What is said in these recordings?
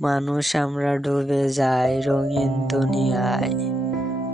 মানুষ আমরা ডুবে যাই রঙিন দুনিয়ায়।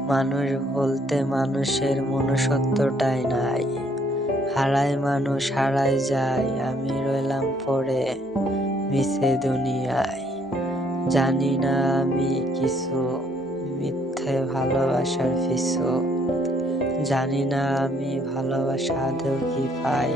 মানুষ বলতে মানুষের মনুষ্যত্বটাই নাই। হারায় মানুষ হারায় যায়, আমি রইলাম পরে মিশে দুনিয়ায়। জানি না আমি কিছু মিথ্যে ভালোবাসার পিছু। জানি না আমি ভালোবাসা আদৌ কি পাই।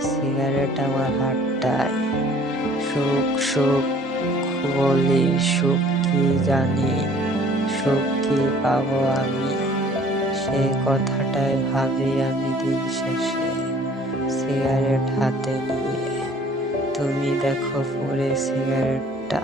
সিগারেট আমার হাতটায়। সুখ সুখ বলি, সুখ কি জানি, সুখ কি পাবো আমি। সেই কথাটাই ভাবি আমি দিন শেষে, সিগারেট হাতে নিয়ে। তুমি দেখো পুরে সিগারেটটা,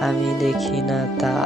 আমি দেখি না তা।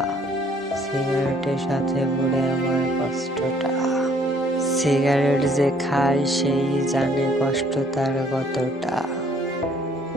সিগারেটের সাথে পড়ে আমার কষ্টটা। সিগারেট যে খায়, সেই জানে কষ্ট তার কতটা।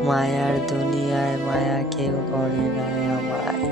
মায়ার দুনিয়ায় মায়া কেউ করে না আমায়।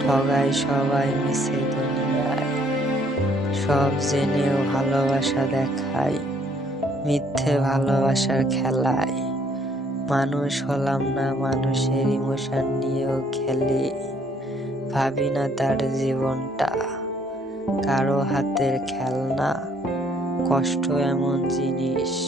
ঠগায় সবাই মিশে দুনিয়ায়। সব জেনেও ভালোবাসা দেখায়, মিথ্যে ভালোবাসার খেলায়। মানুষ হলাম না মানুষের ইমোশন নিয়েও খেলি। ভাবি না তার জীবনটা, কারও হাতের খেলনা। কষ্ট এমন জিনিস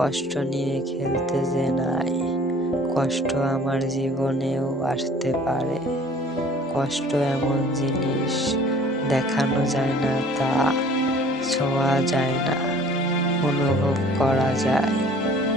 কষ্ট নিয়ে খেলতে যে নাই, কষ্ট আমার জীবনেও আসতে পারে। কষ্ট এমন জিনিস, দেখানো যায় না তা ছোঁয়া যায় না, অনুভব করা যায়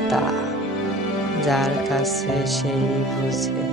তা। যার কাছে সেই বুঝে,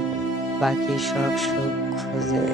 বাকি সব সুখ খুঁজে।